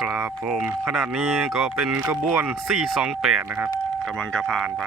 ครับผมขนาดนี้ก็เป็นกระบวน 428 นะครับกำลังจะผ่านไป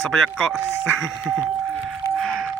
ทรัพยากร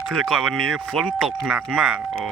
ทรัพยากรวันนี้ฝนตกหนักมาก โอ้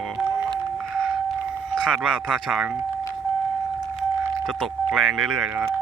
คาดว่าท่าช้าง จะตกแรงเรื่อยๆนะครับ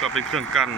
ก็เป็นเครื่องกั้น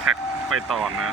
แท็กไปต่อนะ